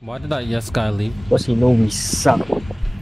Why did that yes guy leave? Because he know we suck.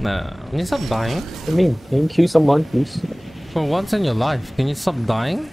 Nah. Can you stop dying? I mean, can you kill someone, please? For once in your life, can you stop dying?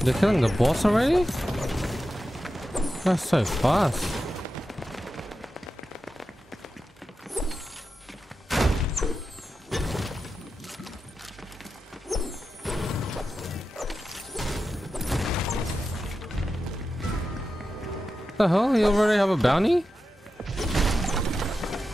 They're killing the boss already? That's so fast. The hell? You already have a bounty?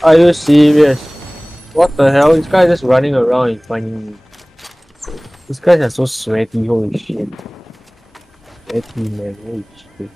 Are you serious? What the hell? This guy just running around and finding me. These guys are so sweaty, holy shit. Sweaty man, holy shit.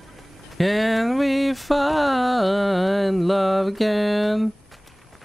Can we find love again?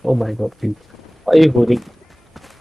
Oh my god, please. Why are you holding?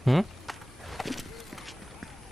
Hmm?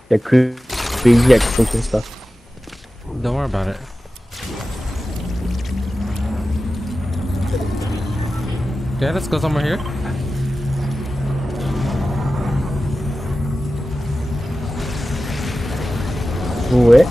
The cra- crazy explosion stuff. Don't worry about it. Yeah, let's go somewhere here. Where?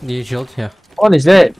Need shield? Yeah. What is that?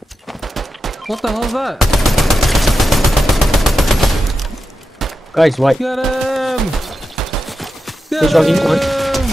What the hell is that? Guys, white. Get him! Get Which one? Which one? him!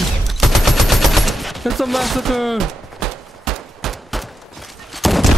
It's a massacre!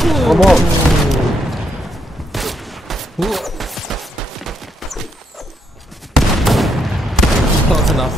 More. Whoa. Close enough.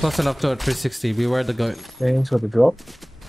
Close enough to a 360. Beware the goat. Thanks for the drop.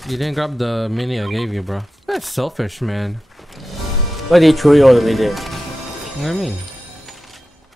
You didn't grab the mini I gave you, bro. That's selfish, man. Why did you throw all the way there? What do you mean?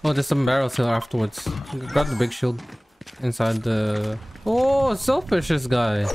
Oh, there's some barrels here afterwards. Grab the big shield inside the. Oh, selfish this guy.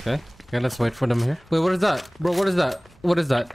Okay. Okay, let's wait for them here. Wait, what is that? Bro, what is that? What is that?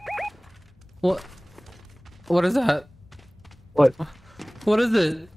What? What is that? What? What is it?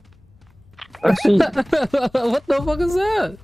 Actually, what the fuck is that?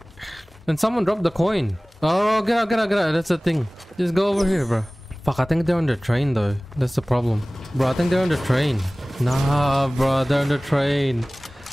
And someone dropped the coin. Oh, get out, get out, get out. That's the thing. Just go over here, bro. Fuck, I think they're on the train though. That's the problem. Bro, I think they're on the train. Nah, bro, they're on the train.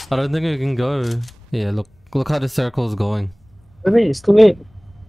I don't think we can go. Yeah, look. Look how the circle is going. I mean, it's too late.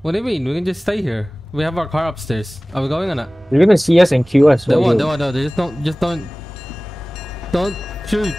What do you mean? We can just stay here. We have our car upstairs. Are we going or not? You're gonna see us and kill us. They right won't, They won't. no. They just don't, just don't. Don't shoot.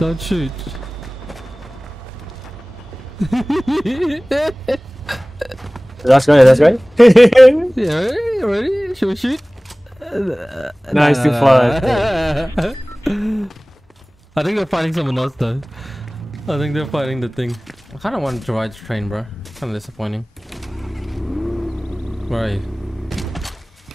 Don't shoot. Last guy, last guy. Yeah, ready? ready? Should we shoot? Nah, it's too far. I think they're fighting someone else though. I think they're fighting the thing. I kind of wanted to ride the train, bro. Kind of disappointing. Where are you?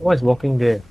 Why is walking there?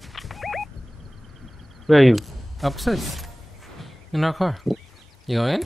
Where are you? Upstairs. In our car. You go in?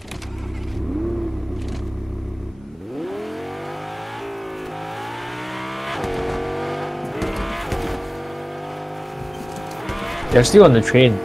They're still on the train.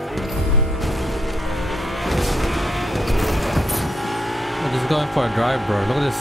just going for a drive, bro. Look at this.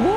Woo!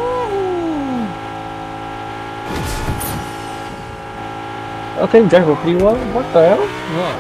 Okay, drive for pretty well. What the hell? What?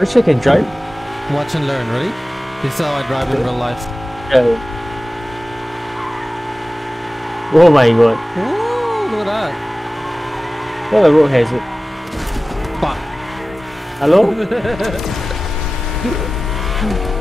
Wish I can drive. Watch and learn, really? This is how I drive in real life. Yeah. Oh my god. Woo! Look at that. What the road has it? Fuck. Hello?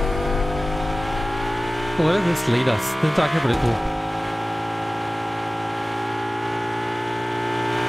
Where does this lead us? Actually pretty cool.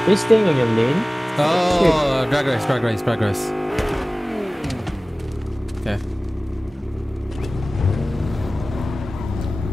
Are you staying on your lane? Oh, drag race, drag race, drag race. Okay.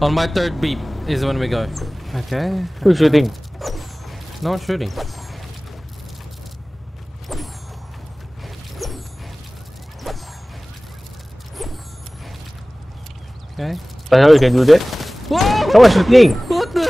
On my third beep is when we go. Okay. Who's shooting? No one's shooting. Okay. The know you can do that? Whoa! Someone shooting! What the?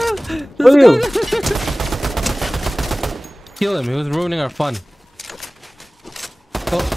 What are you? Kill him. He was ruining our fun. Oh.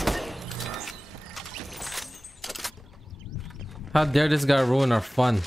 How dare this guy ruin our fun?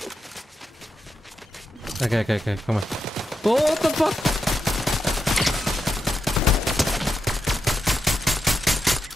Okay, okay, okay, come on. Oh, what the fuck?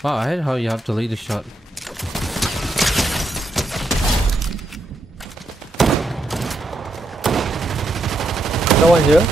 Wow, I hate how you have to lead a shot. No one here.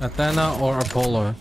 Athena or Apollo?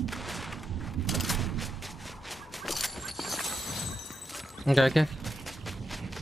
Okay, okay.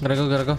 Gotta go, gotta go.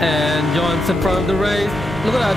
And John's in front of the race. Look at that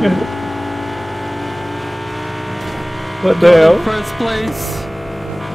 drift. Woo! What the hell? first place.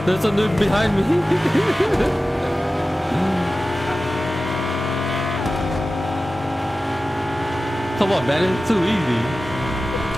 There's a dude behind me. Come on, man. It's too easy.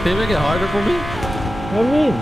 Can you make it harder for me? What do you mean?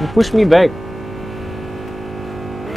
You push me back.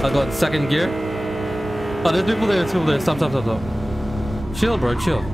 I got second gear. Oh, there's people there, there's people there. Stop, stop, stop, stop. Chill, bro, chill.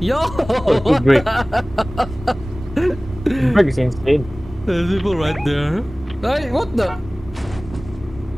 Yo! Oh, brake. brake is insane. There's people right there. Hey, what the?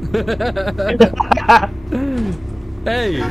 hey!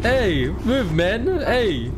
Hey! Move, man! Hey!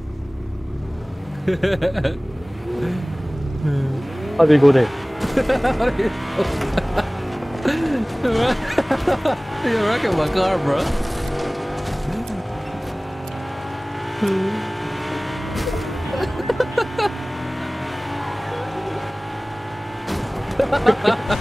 How do you go there? You're wrecking my car, bro. Uh,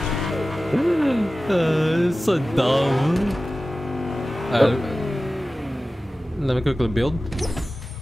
it's so dumb. Uh, let me quickly build.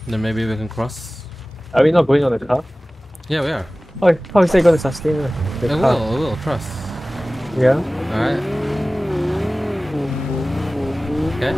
Then maybe we can cross. Are we not going on the car? Yeah, we are. How, how is that going to sustain the It car? will, it will, trust. Yeah. Alright. Okay.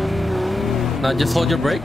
Now just hold your brake.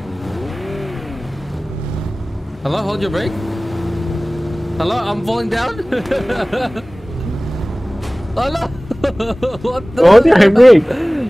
Hello, hold your brake. Hello, I'm falling down. Hello. what the? Oh, the brake.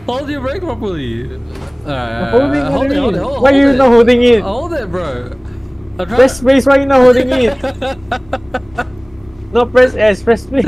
Hold your brake properly. Alright. holding hold it. hold it, hold, Why are you it. not holding it? Hold it, bro. Press space. Why are you not holding it? no, press S. Press space.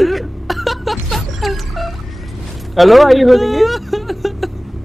Hello, are you holding it?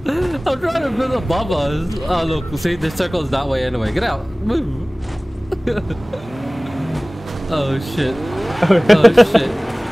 I'm trying to build above us. Oh look, see the circle's that way anyway. Get out. Move. oh shit. Oh shit.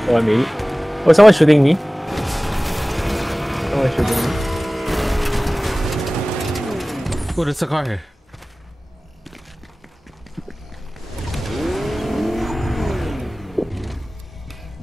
Oh, I it. Oh, someone's shooting me. Someone's shooting me. Oh, there's a car here.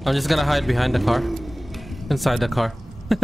I'm just gonna hide behind the car. Inside the car.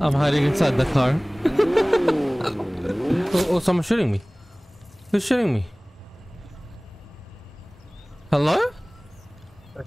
I'm hiding inside the car. oh, oh, someone's shooting me. Who's shooting me? Hello?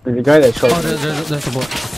The guy that shot Oh, me. there, there's, there's a boat.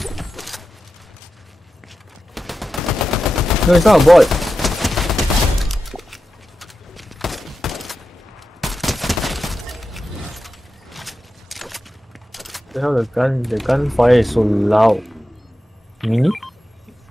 No, it's not a bot. The hell, the gun, the gunfire is so loud. Mini?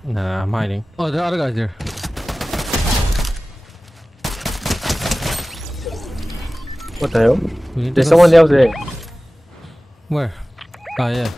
Nah, I'm hiding. Oh, the other guy's there. What the hell? We need to There's someone else there. Where? Ah, yeah.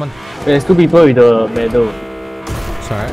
Come on. There's two people with the medal. Sorry.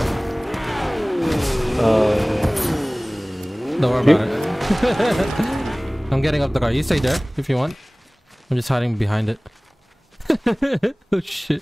Uh, Don't worry about it. I'm getting up the car. You stay there if you want. I'm just hiding behind it. oh shit.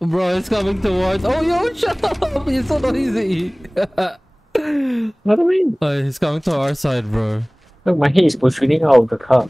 Bro, it's coming towards. Oh, yo, shut up! You're so noisy. what do you mean? oh, he's coming to our side, bro. Look, my head is protruding out of the car.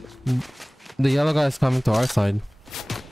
The yellow guy is coming to our side.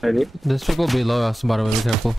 Ready? There's people below us, by the way. Be careful.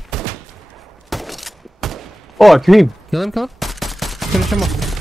Oh, him. Kill him, kill him. Finish him off.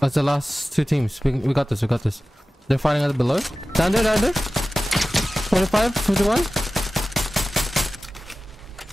That's the last two teams. We, we got this, we got this. They're fighting at the below. Down there, down there. 25, 51.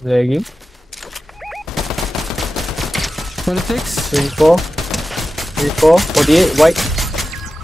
Lagging. 26. 24. 24. 48. White.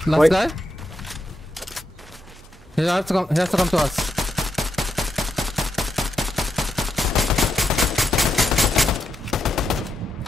Last Wait. guy. He has to come. He has to come to us.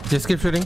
Just keep shooting.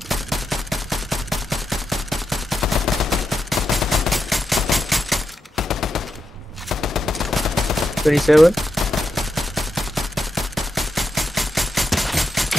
Twenty-seven.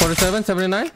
47, 79.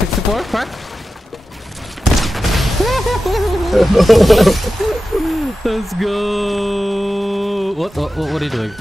64, crack. Let's go. What, what, what are you doing?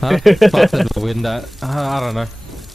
Fast did win that? Uh, I don't know.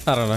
I don't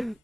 know.